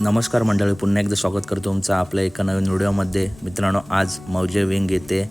नमस्कार मंडळी पुन्हा एकदा स्वागत करतो तुमचं आपल्या एका नवीन व्हिडिओमध्ये. मित्रांनो आज मौजे विंग येथे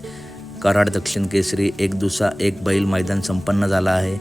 कराड दक्षिण केसरी एक दुसा एक बैल मैदान संपन्न झालं आहे.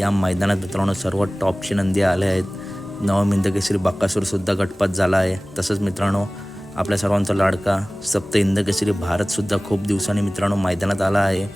या मैदानात मित्रांनो सर्व टॉपचे नंदी आले आहेत. नवमिंद केसरी बाकासूरसुद्धा गटपात झाला आहे. तसंच मित्रांनो आपल्या सर्वांचा लाडका सप्त हिंद केसरी भारतसुद्धा खूप दिवसांनी मित्रांनो मैदानात आला आहे.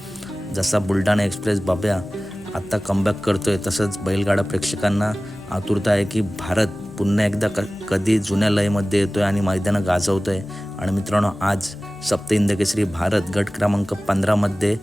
जसा बुलढाणा एक्सप्रेस बाब्या आत्ता कमबॅक करतोय. तसंच बैलगाडा प्रेक्षकांना आतुरता आहे की भारत पुन्हा एकदा क कधी जुन्या लयमध्ये आहे आणि मैदानं गाजवतो आहे आणि मित्रांनो आज सप्तहिंद केसरी भारत गट क्रमांक पंधरामध्ये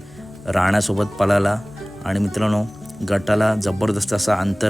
राणासोबत पळाला. आणि मित्रांनो गटाला जबरदस्त असा अंतर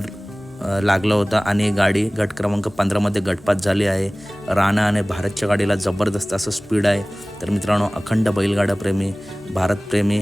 लागलं लागला होता आणि गाडी गट क्रमांक पंधरामध्ये गटपात झाली आहे. राणा आणि भारतच्या गाडीला जबरदस्त असं स्पीड आहे. तर मित्रांनो अखंड बैलगाडाप्रेमी भारतप्रेमी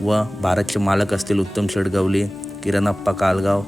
व भारतचे मालक असतील उत्तम शेडगवली किरणप्पा कालगाव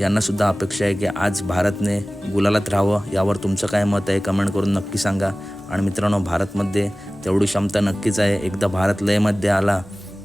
यांनासुद्धा अपेक्षा आहे की आज भारतने गुलालात राहावं यावर तुमचं काय मत आहे? कमेंट करून नक्की सांगा. आणि मित्रांनो भारतमध्ये तेवढी क्षमता नक्कीच आहे. एकदा भारत लयमध्ये आला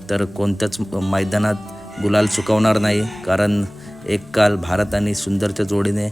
तर कोणत्याच मैदानात गुलाल चुकवणार नाही. कारण एक काल भारत आणि सुंदरच्या जोडीने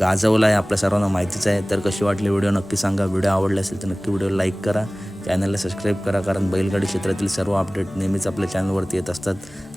गाजवला आहे आपल्या सर्वांना माहितीच आहे. तर कशी वाटली व्हिडिओ नक्की सांगा. व्हिडिओ आवडले असेल तर नक्की व्हिडिओ लाईक करा. चॅनलला सबस्क्राईब करा कारण बैलगाडी क्षेत्रातील सर्व अपडेट नेहमीच आपल्या चॅनलवरती येत असतात.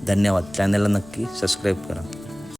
धन्यवाद. चॅनलला नक्की सबस्क्राईब करा.